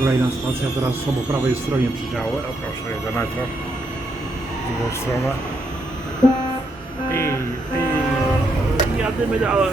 Kolejna stacja, teraz są po prawej stronie przedziału. O proszę, jedzie metro. Drugą stronę. I, i jadymy dalej.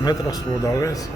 Metro Słodowiec.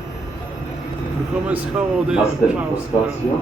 Ruchome schody. Następna stacja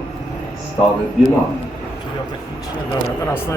Stare Bielany. Dobra, teraz,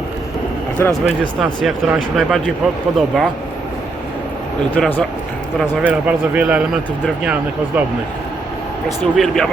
a teraz będzie stacja, która mi się najbardziej po podoba. y, Która, za... która zawiera bardzo wiele elementów drewnianych, ozdobnych. Po prostu uwielbiam.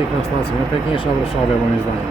Przepiękna stacja, najpiękniejsza w Warszawie moim zdaniem.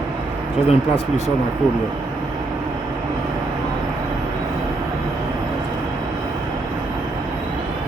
Żaden plac Wilsona, kurde.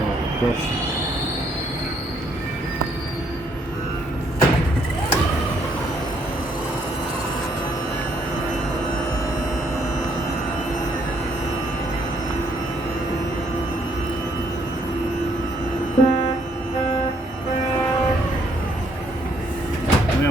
O, proszę.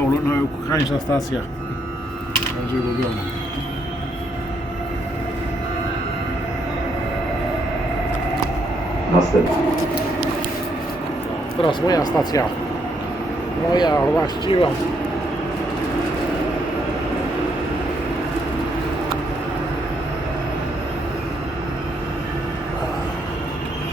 Moja ulu- najukochańsza stacja. Bardziej ulubiona. Następna Teraz moja stacja. Moja właściwa.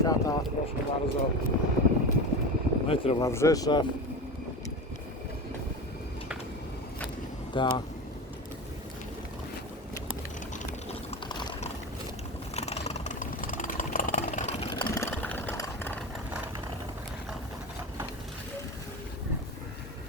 Świata, proszę bardzo. Metro Wawrzeszew. Tak.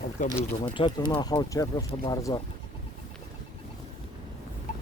Autobus do meczetu na Ochocie, proszę bardzo.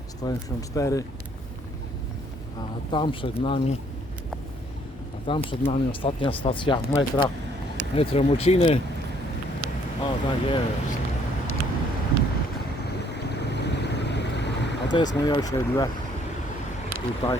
184 a tam przed nami a tam przed nami ostatnia stacja metra metro Muciny. O tak jest. A to jest moje osiedle. Tutaj.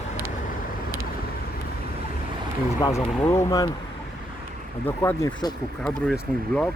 To jest bazar Wolumen. A dokładnie w środku kadru jest mój O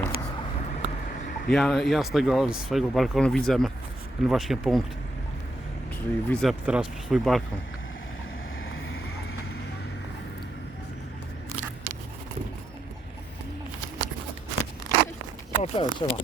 jest. Ja, ja z tego swojego balkonu widzę ten właśnie punkt i widzę teraz swój balkon. O, cześć, trzeba. On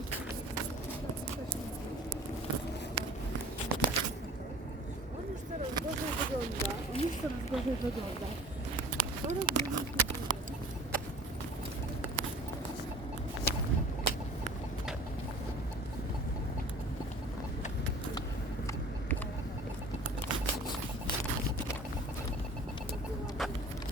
już coraz gorzej wygląda. On już coraz gorzej wygląda.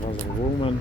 Bardzo ważny wolumen.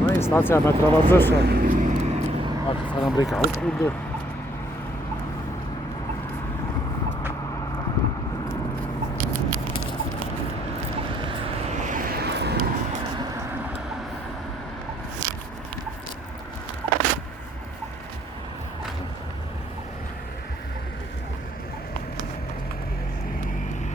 No i stacja metrowa w Rzeszowie. Tak, fajna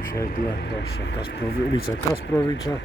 osiedle, proszę, Kasprowi, ulica Kasprowicza.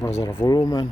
Bazar Wolumen.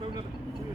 Pełno czuję,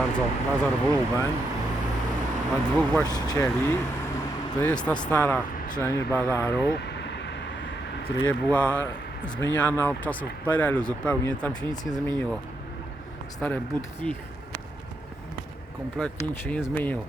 Bardzo, Bazar Wolumen. Ma dwóch właścicieli. To jest ta stara część bazaru, która była zmieniana od czasów PRL-u zupełnie. Tam się nic nie zmieniło. Stare budki. Kompletnie nic się nie zmieniło.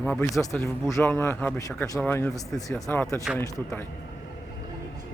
Ma być zostać wyburzone, być jakaś nowa inwestycja. Cała ta część tutaj.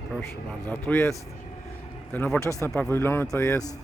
Proszę bardzo. A tu jest te nowoczesne pawilony to jest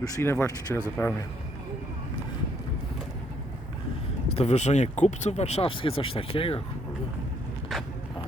już inny właściciel zupełnie. Stowarzyszenie Kupców Warszawskie, coś takiego. A.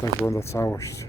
Tak wygląda całość.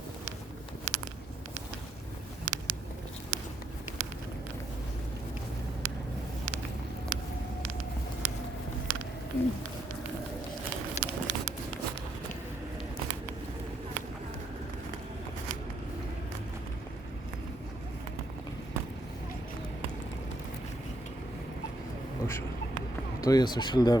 To jest osiedle,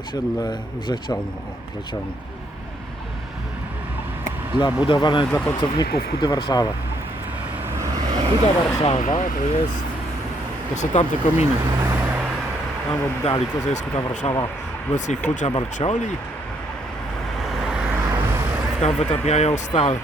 osiedle Wrzecionu. Wrzecionu. Dla budowane dla pracowników Huty Warszawa. Huta Warszawa to jest to są tamte kominy. Tam w oddali to jest Huta Warszawa obecnie Hucia Barcioli. Tam wytapiają stal.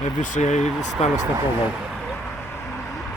Najwyższej stal stopową.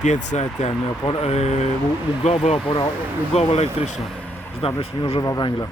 Piece ten opor, yy, ługowe, opora, ługowo elektryczne. Już dawno się nie używa węgla.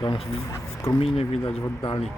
Tam kominy widać w oddali.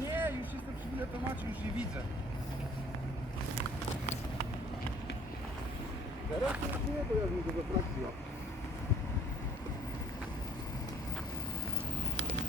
Nie, już jestem przy biletomacie, już nie widzę. Teraz już nie, bo ja że do frakcji.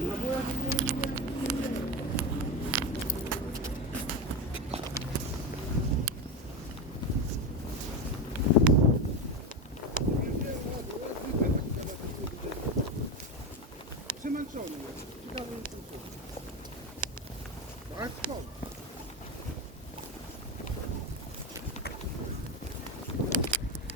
No bo ja nie Przemęczony jest. Ciekawe jest?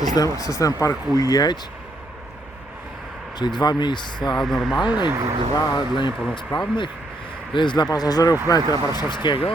System, system parku. Czyli dwa miejsca normalne i dwa dla niepełnosprawnych. To jest dla pasażerów metra warszawskiego.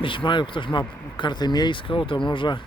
jeśli mają, ktoś ma kartę miejską, to może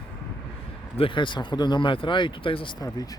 dojechać samochodem do metra i tutaj zostawić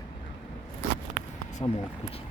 samochód.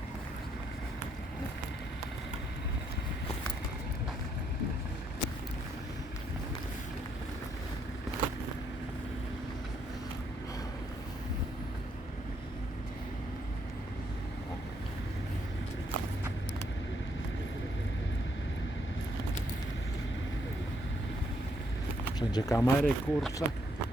Wszędzie kamery, kurcze.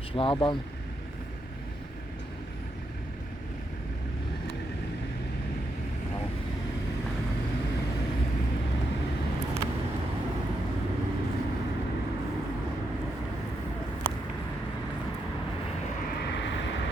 Szlaban.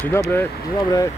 Dzień dobry, dzień dobry.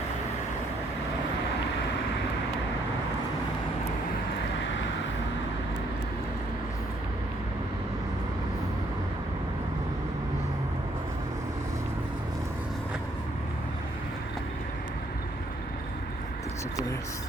Co to jest?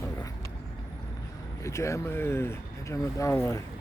Dobra. Jedziemy, jedziemy dalej.